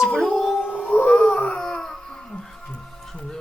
Sipolo. Şimdi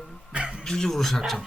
cici vuruş atacağım.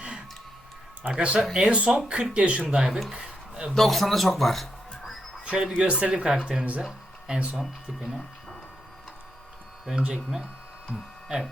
Arkadaşlar en son 40 yaşındaydık. Ee, bu- 90'da çok var. Şöyle bir gösterelim karakterimize. En son tipini. Dönecek mi? Hı. Evet.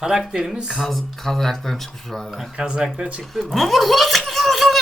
Karakterimiz Kaz, kaz ayaklarım çıkmış bu arada. Yani kazakları çıktı. Ama bunu bunu çıktı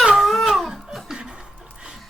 ya.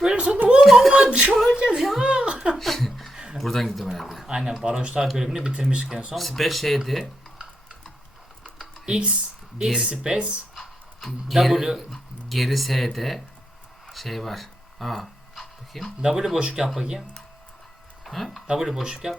Bölüm sonunda o Allah dışarı gel ya. Buradan gidiyorum herhalde. Aynen baroşlar bölümünü bitirmiştik en son. Space şeydi. X, Geri- X space, Geri, W. Geri S'de şey var. Aa. Bakayım. W boşluk yap bakayım. Ha? W boşluk yap.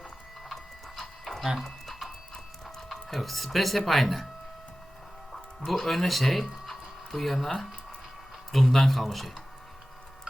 Ha. Yok space hep aynı. Bu öne şey. Bu yana Doom'dan kalma şey.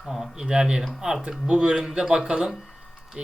Tamam ilerleyelim. Artık bu bölümde bakalım. Ee,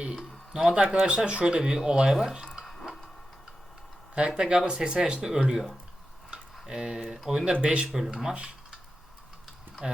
normalde arkadaşlar şöyle bir olay var. Karakter galiba 80 yaşında ölüyor. Ee, oyunda 5 bölüm var. Ee,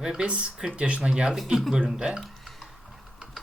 ve biz 40 yaşına geldik ilk bölümde.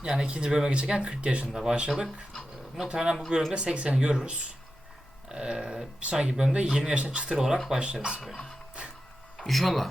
Yani ikinci bölüme geçerken 40 yaşında başladık. Ee, muhtemelen bu bölümde 80'i görürüz. Ee, bir sonraki bölümde 20 yaşında çıtır olarak başlarız. Böyle. İnşallah.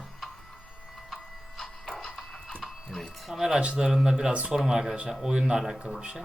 Evet. Kamera açılarında biraz sorun var arkadaşlar. Oyunla alakalı bir şey.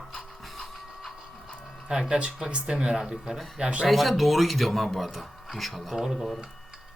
Karakter çıkmak istemiyor herhalde yukarı. Ben Yaşlanmak... işte doğru gidiyorum ha bu arada. İnşallah. Doğru doğru.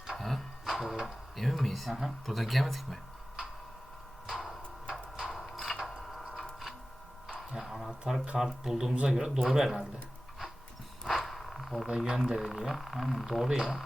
Ha? doğru. Emin miyiz? Aha. Buradan gelmedik mi? Ya anahtar kart bulduğumuza göre doğru herhalde. Orada yön de veriyor. Aynen doğru ya.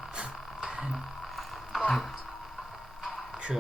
Q.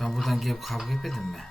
Ben buradan gelip kavga etmedim mi?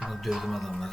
Buradan dövdüm adamları.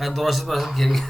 Ben dolaşıp dolaşıp geri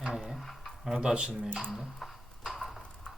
Ee, orada açılmıyor şimdi.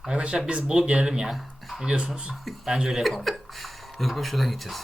Arkadaşlar biz bulup gelelim ya. Ne diyorsunuz? Bence öyle yapalım. Yok bak şuradan gideceğiz.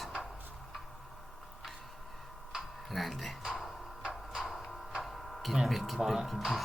Herhalde. Gitmek, Evet, gitmek, bak. dur.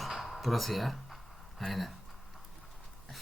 Burası ya. Aynen.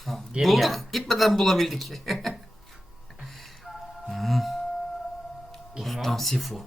Tamam, geri Bulduk. gel. Gitmeden bulabildik. hmm. Kim o? Ustam Sifu.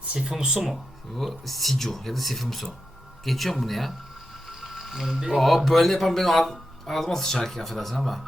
Sifumsu mu? Bu Sicu ya da Sifumsu. Geçiyor mu bunu ya? Bir- Oo böyle yapan benim ağz- ağzıma sıçar ki affedersin ama.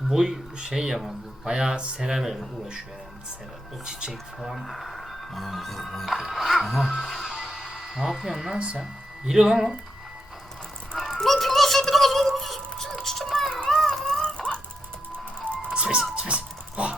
Bu şey ama bu bayağı sererle uğraşıyor yani serer. O çiçek falan. Aa. Aha. Ne yapıyorsun lan sen? Geliyor lan o. Ne Space, space. Oh.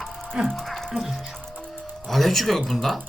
Alev çıkıyor bundan.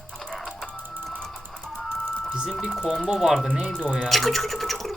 Bizim bir combo vardı. Neydi o ya? Çıkı çıkı çıkı çıkı.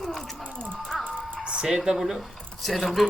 SW SW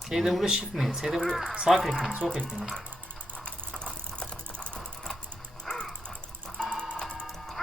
SW shift mi? SW sağ klik mi? Sol klik mi?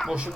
Boşluk.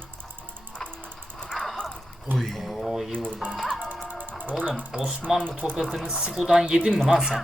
Oy. Oo iyi vurdu. Oğlum Osmanlı tokatını Sifu'dan yedin mi lan sen?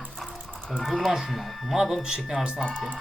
Dur lan şunlar. Ne yapalım çiçeklerin arasına atlayayım.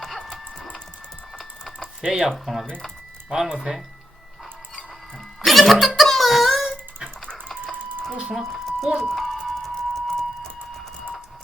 F yap bana bir. Var mı F? Patlattın mı? Vur şuna. Vur.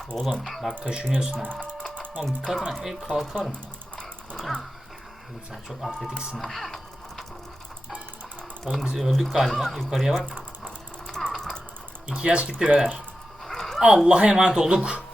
Oğlum bak kaşınıyorsun ha. Oğlum bir kadına el kalkar mı? Oğlum sen çok atletiksin ha. Oğlum biz öldük galiba. Yukarıya bak. İki yaş gitti beyler. Allah'a emanet olduk.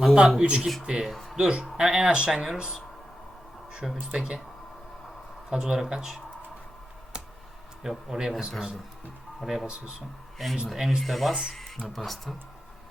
Hatta Oo, 3 üç. gitti. Dur. Hemen en aşağı iniyoruz. Şu üstteki. Kaç olarak kaç? Yok oraya Ha, basıyorsun. Oraya basıyorsun. En Şuna. üstte en üstte bas. Şuna bastım.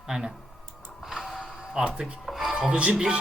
Aynen. Artık kalıcı bir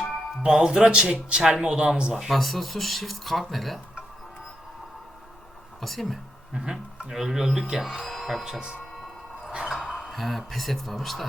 baldıra çek çelme odağımız var. Basılı tut shift kalk ne la? Basayım mı? Hı hı. Öl- öldük ya. Kalkacağız. He pes et varmış da.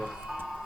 Yok.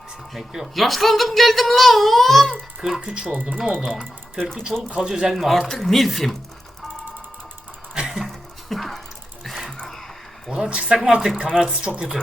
Pes etmek yok. Yaşlandım geldim lan. 43 oldu. Ne oldu? 43 oldu. Kalıcı özelliğim var. Artık Nilfim. Oradan çıksak mı artık? Kamerası çok kötü.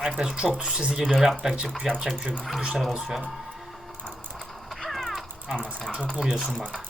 Arkadaş çok tuş sesi geliyor. Yapacak, çık- yapacak bir şey yok. Bütün tuşlara basıyor. Ama sen çok vuruyorsun bak.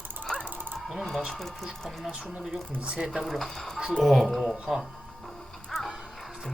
Bunun başka tuş kombinasyonları yok mu? S, W, Q. Oha.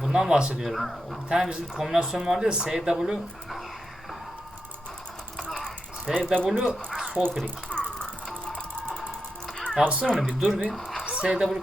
Bundan bahsediyorum. Bir tane bizim kombinasyon vardı ya S, W, SW sol klik. Yapsın onu bir dur bir. SW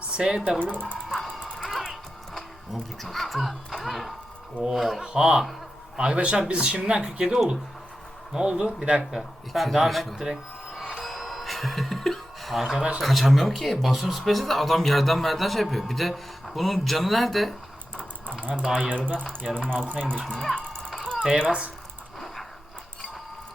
SW O bu coştu. Oha. Arkadaşlar biz şimdiden 47 olduk. Ne oldu? Bir dakika. 205 devam et direkt. Arkadaşlar Kaçamıyorum ki. Basıyorum space'e de adam yerden merden şey yapıyor. Bir de bunun canı nerede? ha, daha yarıda. Yarının altına indi şimdi. F'ye bas.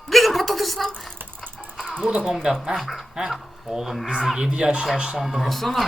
Gözüm patlatırsın lan. Burada combo yap. Heh. Heh. Oğlum bizi 7 yaş yaşlandı. Baksana.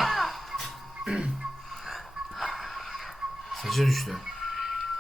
Saçı düştü.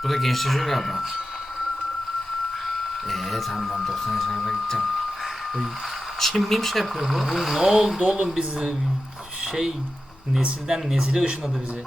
Bu da gençleşiyor galiba. Eee tamam ben 90 yaşlarına gideceğim. Bu Çin miyim şey yapıyor bu? Bu ne oldu oğlum bizi şey nesilden nesile ışınladı bizi.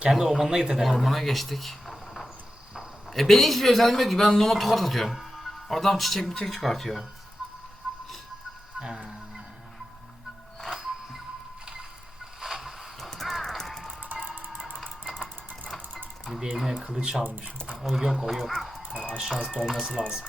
Kendi ormanına getirdi. Ormana geçtik. E benim hiçbir özelliğim yok ki ben normal tokat atıyorum. Adam çiçek çiçek çıkartıyor. Ha. Bir de eline kılıç almış. O yok o yok. O aşağısı olması lazım.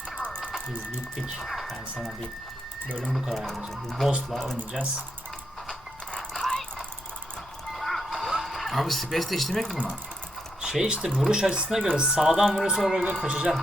Biz bittik. Ben sana bir bölüm bu kadar yapacağım. Bu boss'la oynayacağız. Abi space değiştirmek mi buna? Şey işte vuruş açısına göre sağdan vuruyorsa oraya göre kaçacağım.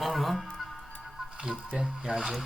O ne lan? Gitti. Gelecek.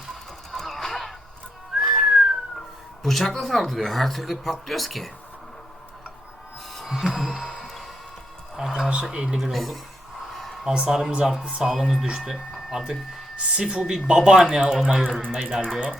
Bıçakla saldırıyor. Her türlü patlıyoruz ki. Arkadaşlar 51 olduk. Hasarımız arttı, sağlığımız düştü. Artık Sifu bir babaanne olma yolunda ilerliyor.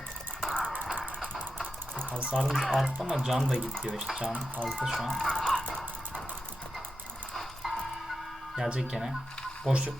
Hasarımız arttı ama can da gidiyor işte. Can fazla şu an. Gelecek gene. Boşluk.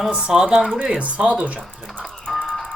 Sana sağdan vuruyor ya sağa da uçak direkt.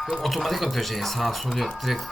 Yok otomatik atıyor şeye. Sağ sol yok. Direkt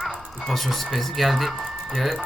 basıyor space'i geldi yere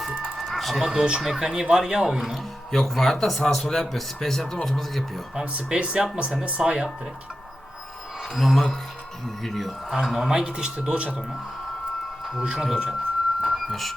şey Ama dodge mekaniği var ya oyunun. Yok var da sağ sol yapmıyor. Space yaptım otomatik yapıyor. Tamam space yapma sen de sağ yap direkt. Normal yürüyor. Tamam normal git işte dodge at ona. Vuruşuna dodge at. Hoş.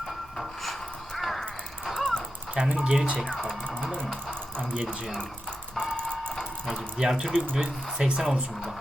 Kendini geri çek falan anladın mı? Tam gerici yani. Yani diğer türlü bir 80 olsun burada.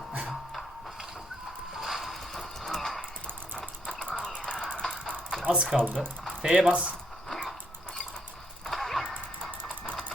Az kaldı. F'ye bas.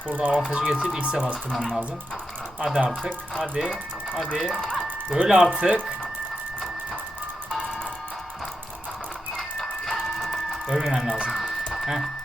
Burada avantajı getirip X'e bastırman lazım. Hadi artık. Hadi. Hadi. Öyle artık. Ölmemen lazım. Heh.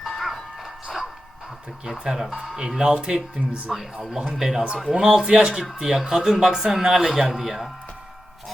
Artık yeter artık. 56 ettin bizi. Allah'ın belası. 16 yaş gitti ya. Kadın baksana ne hale geldi ya.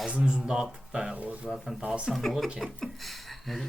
Ağzını yüzünü dağıttık da o zaten dağıtsan ne olur ki?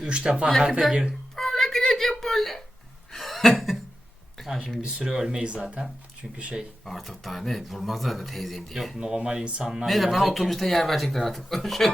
3 defa harita gir. Böyle gideceğim böyle. Ha şimdi bir süre ölmeyiz zaten. Çünkü şey Artık daha ne vurmazlar da teyzeyim diye. yok normal insanlar. Neyse bana otobüste yer verecekler artık. Şöyle.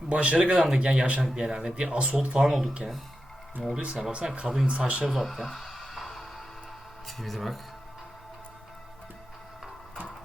Başarı kazandık ya yaşlandık bir herhalde. Bir assault falan olduk ya. Ne olduysa baksana kadın saçları uzattı. Tipimize bak.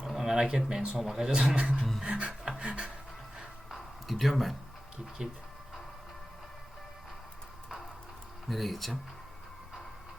Ama merak etmeyin son bakacağız ona. Gidiyorum ben. git git. Nereye gideceğim?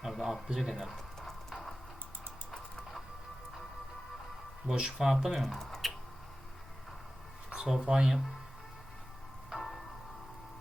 Orada atlayacak herhalde. Boşluk falan atlamıyor mu? Sol falan yap.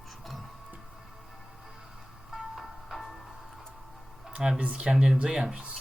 Şuradan. Ha biz kendi elimize gelmişiz.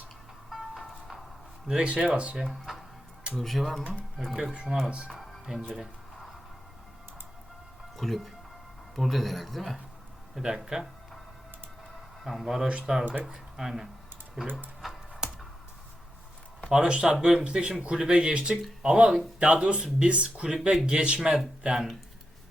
Direkt şeye bas şeye. Şurada bir şey var mı? Yok yok şuna bas. Pencere. Kulüp. Burada herhalde değil mi? Bir dakika. Tamam varoşlardık. Aynen. Kulüp. Varoşlar bölümümüzde şimdi kulübe geçtik. Ama daha doğrusu biz kulübe geçmeden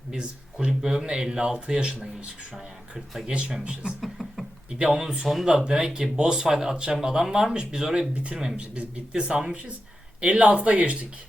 biz kulüp bölümüne 56 yaşına geçtik şu an yani 40'ta geçmemişiz. bir de onun sonunda demek ki boss fight atacağım adam varmış. Biz orayı bitirmemişiz. Biz bitti sanmışız. 56'da geçtik.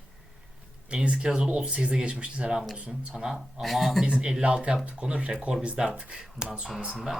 Enis Kirazoğlu 38'de geçmişti selam olsun sana. Ama biz 56 yaptık onu. Rekor bizde artık bundan sonrasında.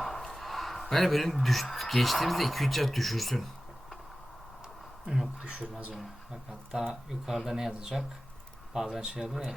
Bence benim düş geçtiğimizde 2-3 yaş düşürsün. Yok düşürmez onu. Bak hatta yukarıda ne yazacak? Bazen şey oluyor ya.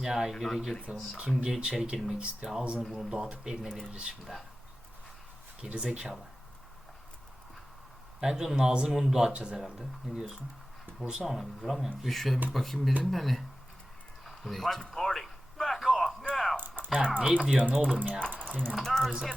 Ya yürü git oğlum. Kim içeri girmek istiyor? Ağzını bunu dağıtıp eline veririz şimdi. Gerizekalı. Bence onun ağzını bunu dağıtacağız herhalde. Ne diyorsun? Vursana ona bir vuramıyor musun? Bir şöyle bir bakayım dedim de hani. Buraya gideceğim. Ya ne diyorsun oğlum ya? Senin özel-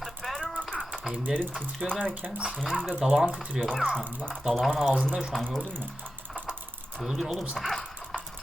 ellerin titriyor derken senin de dalağın titriyor bak şu an. Bak dalağın ağzında şu an gördün mü? Öldün oğlum sen.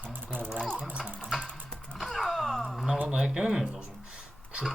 Sen o kadar dayak yeme sen. Bunlardan dayak yemiyor muyuz o zaman? Şu.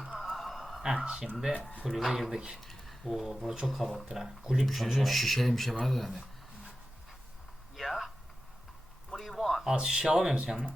Heh şimdi kulübe girdik. Oo burası çok kalabalıktır ha. Kulüp Bir şey şişeli bir şey vardı hani. Yeah? What do you want? Az şişe alamıyor musun yanına?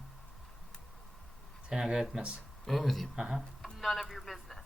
Seni akar etmez. Öyle mi diyeyim? Aha. None of your business.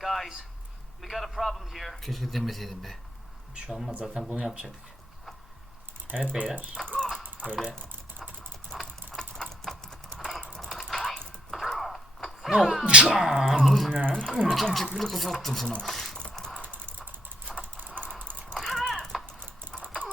Guys, we got a problem here. Keşke demeseydim be. Bir şey olmaz zaten bunu yapacaktık. Evet beyler. Böyle. Ne oldu? Tam çekmeli kafa attım sana.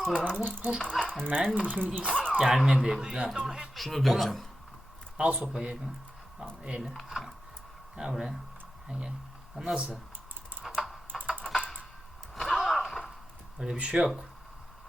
Vur vur. Hemen şimdi X gelmedi. Güzel. Şunu döveceğim. Al sopayı eline. Al eline. Gel buraya. Gel gel. Nasıl? Öyle bir şey yok.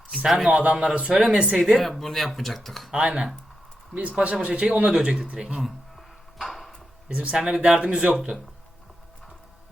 Sen o adamlara söylemeseydin Ya bunu yapmayacaktık. aynen. Biz paşa paşa çek ona dövecektik direkt. Hı. Bizim seninle bir derdimiz yoktu.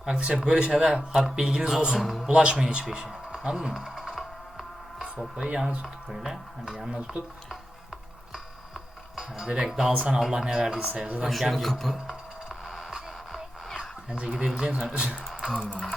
Arkadaşlar böyle şeyler hat bilginiz olsun. Bulaşmayın hiçbir işe. Anladın mı? Sopayı yanına tuttuk böyle. Hani yanına tutup yani direkt dalsan Allah ne verdiyse ya. Zaten şurada gelmeyecek. kapı. Bence gidebileceğini sanıyorsun. Allah.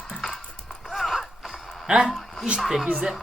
Heh işte bize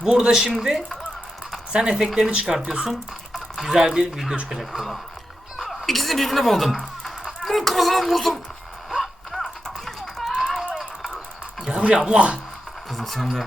burada şimdi sen efektlerini çıkartıyorsun. Güzel bir video çıkacak burada. İkisini birbirine bağladım. Bunun kafasına vurdum. Ya buraya Allah! Kızım sen de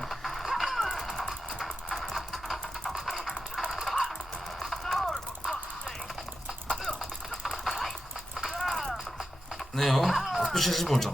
Ne o? 60 yaşım hocam.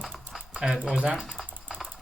Evet o yüzden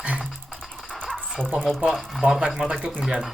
sopa mopa bardak bardak yok mu bir yerde?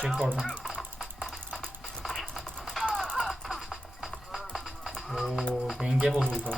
Çık oradan. Oo denge bozuldu.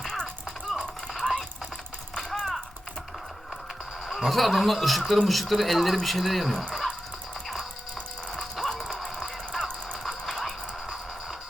Baksana adamlar ışıkları ışıkları elleri bir şeyler yanıyor.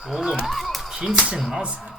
Oğlum kimsin lan sen?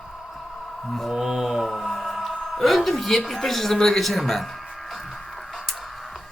Oo. Öldüm ki 75 yaşında böyle geçerim ben.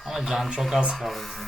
Ama can çok az kaldı bizim.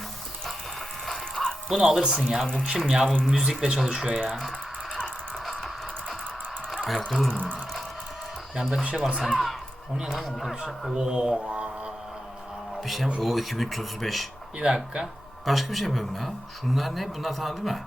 Bunu alırsın ya. Bu kim ya? Bu müzikle çalışıyor ya. Ayakları uzun bunlar. Yanında bir şey var sanki. O ne lan orada bir şey? Oo. Bir şey mi? O 2335. Bir dakika. Başka bir şey yapıyorum ya. Şunlar ne? Bunlar tamam değil mi?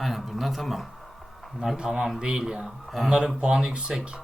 Aynen bunlar tamam. Bunlar tamam değil ya. Ha. Onların puanı yüksek.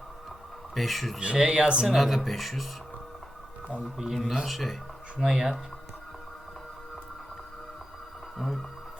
500 diyor. Şeye gelsene Bunlar da 500. Al bu yeni. Bunlar şey. Şuna gel.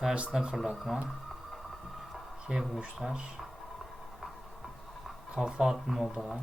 Tersine fırlatma. İkiye vuruşlar. Kafa atma odağı.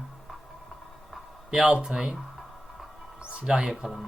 Bir altına in. Silah yakalama.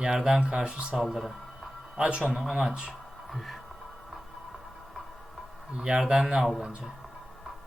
Yerden karşı saldırı. Aç onu, onu aç. Yerden ne al bence?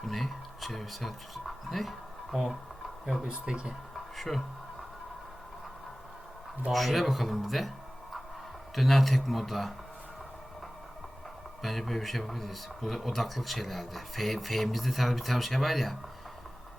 Bu ne? Çevirsel tut. Ne? O. Yok üstteki. Şu. Daha iyi. Şuraya bakalım bir de. Döner tek moda. Bence böyle bir şey yapabiliriz. Bu odaklık şeylerde. F, F'imizde tarzı bir tane şey var ya.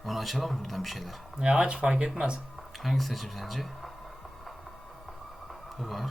Onu açalım mı buradan bir şeyler? Ya aç fark etmez. Hangisi açayım sence? Bu var.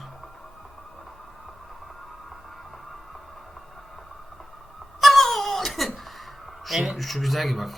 Şu, En- şu güzel gibi bak.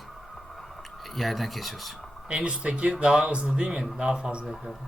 Yerden kesiyorsun. En üstteki daha hızlı değil miydi? Daha fazla yapıyordu.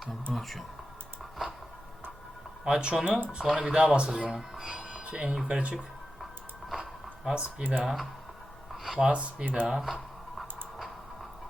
Tamam bunu açıyorum. Aç onu sonra bir daha basacağız ona. Şu en yukarı çık. Bas bir daha. Bas bir daha.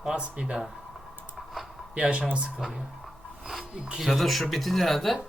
Bas bir daha. Bir aşaması kalıyor. İkinci. Sırada şu bitince herhalde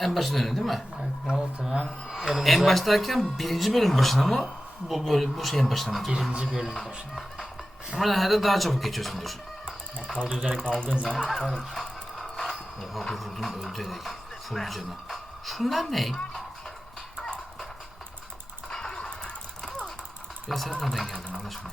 en başa dönüyor değil mi? Evet, muhtemelen En elimize- baştayken birinci bölüm başına mı? Bu böyle bu şeyin başına mı? Birinci bölüm başında. Ama herhalde daha çabuk geçiyorsundur. Yani kalıcı üzerek aldığın zaman tabii. Oha bir vurdum öldü direkt. Full canı. Şunlar ne? Ya sen nereden geldin aşkına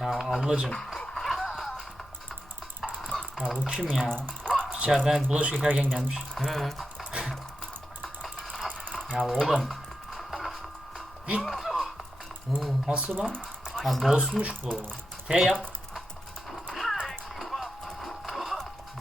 ya? Ya ablacım. Ya bu kim ya? İçeriden bulaşık yıkarken gelmiş. He. Ya oğlum. Git. Oo. Nasıl lan? Ha bossmuş bu. F yap.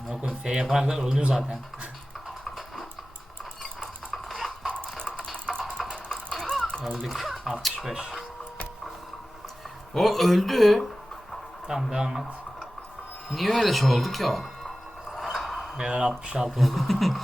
Ne koyayım F kadar öldün zaten. Öldük. 65. O öldü. Tamam devam et. Niye öyle şey oldu ki o? Beyler 66 oldu.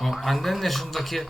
O annenin yaşındaki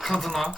kadına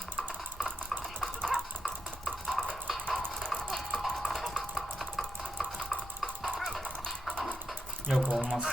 Yok olmaz.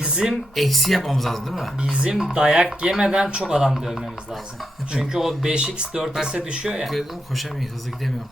Bizim eksi yapmamız lazım değil mi? bizim dayak yemeden çok adam dövmemiz lazım. Çünkü o 5x 4x'e düşüyor ya. Gördüm koşamıyor, hızlı gidemiyorum.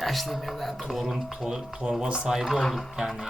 Yaşlıyım evladım. Torun to- torba sahibi olduk yani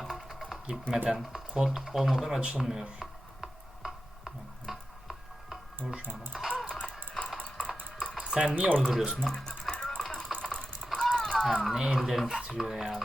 gitmeden. Kod olmadan açılmıyor. Vur şuna da. Sen niye orada duruyorsun lan? Ya ne ellerin titriyor ya. Ya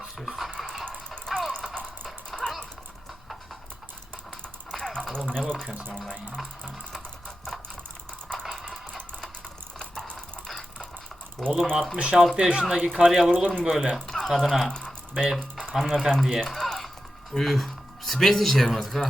Oğlum ne bakıyorsun sen oradan ya? Oğlum 66 yaşındaki karıya vurulur mu böyle kadına? Be hanımefendiye. Üf. Space işe yaramadık ha.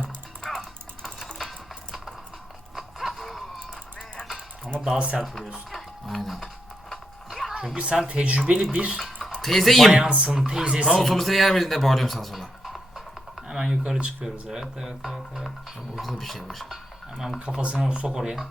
Ama daha sert vuruyorsun. Aynen. Çünkü sen tecrübeli bir Teyzeyim. bayansın, Ben teyzesin. otobüste yer verdiğinde bağırıyorum sağa sola. Hemen yukarı çıkıyoruz evet evet evet evet. Ama orada da bir şey var. Hemen kafasını sok oraya.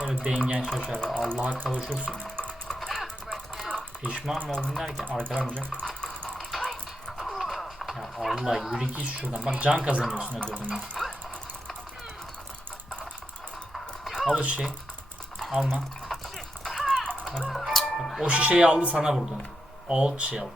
Böyle dengen şaşar. Allah'a kavuşursun. Pişman mı oldun derken arkadan vuracak. Ya Allah yürü git şuradan. Bak can kazanıyorsun öldürdüğünde. Al şişeyi. Alma. Bak, bak, o şişeyi aldı sana vurdu. Old shield.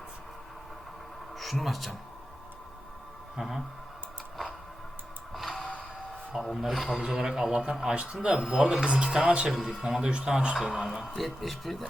Şunu mu açacağım? Hı hı. Ha, onları kalıcı olarak Allah'tan açtın da bu arada biz iki tane açabildik. Normalde üç tane açılıyor galiba. 71'de.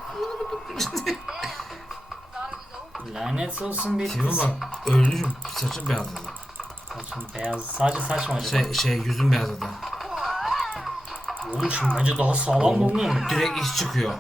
Lanet olsun bir Tipe kız. bak. Öldüm. Saçım beyazladı. Saçın beyaz. Sadece saç mı acaba? Şey, şey yüzüm beyazladı. Oğlum şimdi bence daha sağlam olmuyor mu? Direkt iş çıkıyor.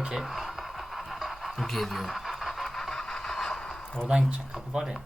Okey. Geliyor. Oradan gideceğim. Kapı var ya.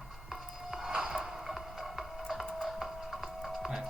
Evet.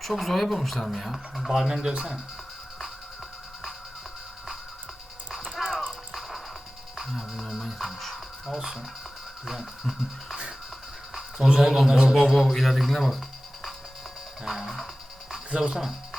Çok zor yapamamışlar mı ya? Şu barmeni dövsene. Ha bu normal yapılmış. Olsun. Güzel. Oğlum Sonuçta oğlum bunlar bak bak bak ileridekine bak. Ha. Kıza vursana.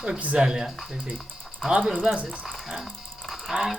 Çok güzel ya. Çok iyi. Ne yapıyorsunuz lan siz? Ha? Ha?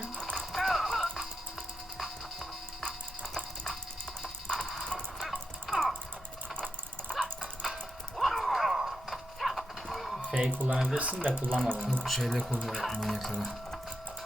Fake kullanabilirsin de kullanma bunu. Yok şeyle kullanıyor manyaklara.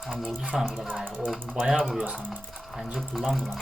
Ha vurdu sana bu da bayağı. O bayağı vuruyor sana. Bence kullan bunu.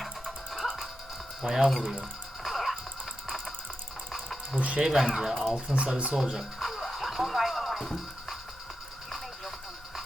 Bayağı vuruyor. Bu şey bence altın sarısı olacak.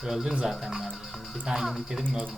Öldün zaten bence. Şimdi bir tane yumruk yedim mi öldüm.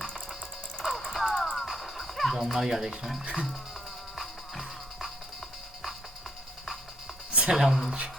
Bir de onlar gelecek şimdi. Selamünaleyküm.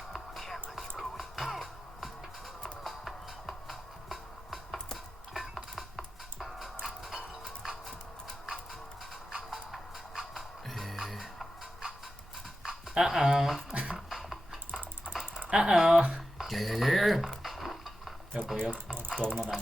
Yok o yok. O Dolmadan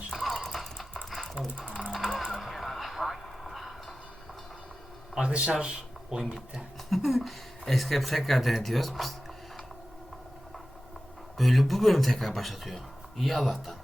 Allah'ım. Arkadaşlar oyun bitti. Escape tekrar denetiyoruz. Böyle bu bölüm tekrar başlatıyor. İyi Allah'tan.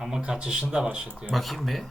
Ama kaç yaşında başlatıyor? Bakayım bir.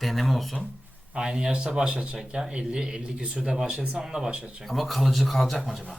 Deneme olsun. Aynı yaşta başlatacak ya. 50 50 küsürde başladıysa onu da başlatacak. Ama, Ama kalıcı kalacak mı acaba?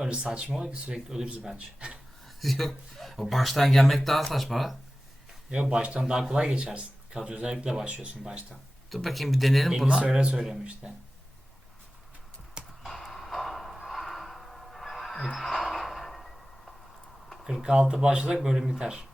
öyle saçma olur ki sürekli ölürüz bence. Yok. Baştan gelmek daha saçma. Yok baştan daha kolay geçersin. Kalıcı özellikle başlıyorsun baştan. Dur bakayım bir deneyelim En buna. söyle söylemişti. Evet. 46 başladık bölüm biter.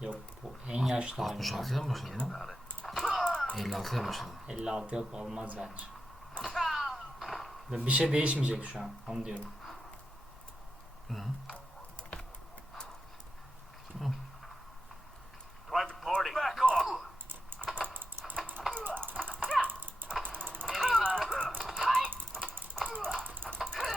Yok bu en yaşlı hali. 66'da mı başladın lan? About it. 56'da başladın. 56 yok olmaz bence. Bir şey değişmeyecek şu an. Onu diyorum. Hı. Private party. Back off!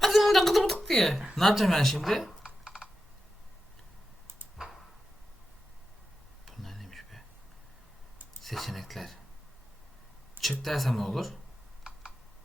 Hadi dık dık dık diye. Ne yapacağım ben şimdi? Bunlar neymiş be? Seçenekler. Çık dersem ne olur?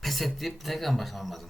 Pes et deyip tekrar başlamam lazım.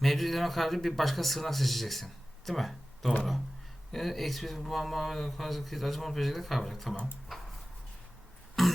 Mevcut izleme kararı bir başka sığınak seçeceksin. Değil mi? Doğru. Yani Expert bu ama konuşacak kız acımalı bir şekilde kavuracak. Tamam.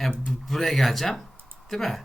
Bu- buraya geleceğim. Değil mi?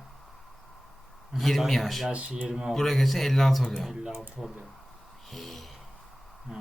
20 Ben- yaş. Yaş 20 oldu. Buraya geçince 56 oluyor. 56 oluyor. Hmm.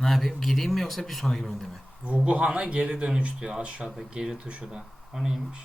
Ne yapayım? Gireyim mi yoksa bir sonraki bölümde mi? Wuguhan'a geri dönüş diyor aşağıda geri tuşu da. O neymiş?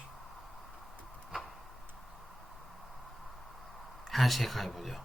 Her şey kayboluyor.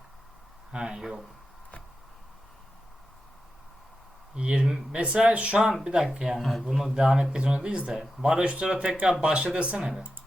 Ha yok. 20 mesela şu an bir dakika yani Hı. bunu devam etmek zorunda değiliz de tekrar başla desene bir.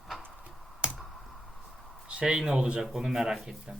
Şey ne olacak onu merak ettim.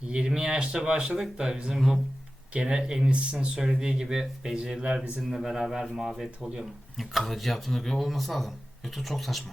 20 yaşta başladık da bizim Hı. bu gene Enis'in söylediği gibi beceriler bizimle beraber muhabbet oluyor mu? Ya Kalıcı yaptığına göre olması lazım. Yoksa çok saçma.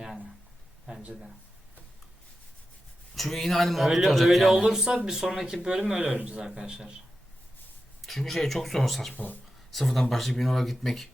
Yani bence de. Çünkü yine aynı muhabbet Öyle olacak öyle yani. olursa bir sonraki bölüm öyle öğreneceğiz arkadaşlar. Çünkü şey çok zor saçma. Sıfırdan başlayıp yine oraya gitmek.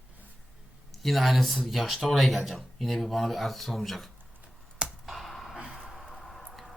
Yine aynısı yaşta oraya geleceğim. Yine bir bana bir artısı olmayacak.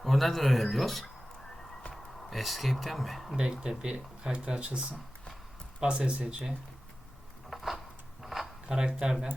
O nereden öğrenebiliyoruz? Escape'den mi? Bekle bir karakter açılsın. Bas SC. Karakter de.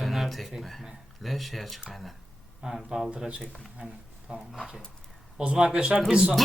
Döner, Döner tekme. tekme. Le şey açık aynen. Ha, baldıra çekme. Aynen. Tamam okey. O zaman arkadaşlar bir, son-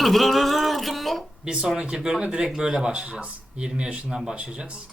bir sonraki bölüme direkt böyle başlayacağız. 20 yaşından başlayacağız.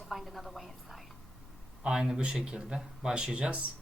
Aynı bu şekilde başlayacağız.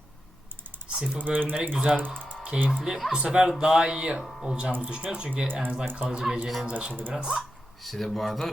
Sıfır bölümleri güzel, keyifli. Bu sefer daha iyi olacağımızı düşünüyoruz. Çünkü en azından kalıcı becerilerimiz açıldı biraz. Size bu arada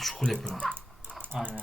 çukur yapıyorum. Aynen.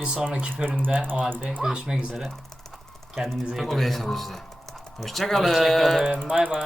Bir sonraki bölümde o halde görüşmek üzere. Kendinize iyi Bak bakın. Hoşçakalın. Hoşçakalın. Bay bay.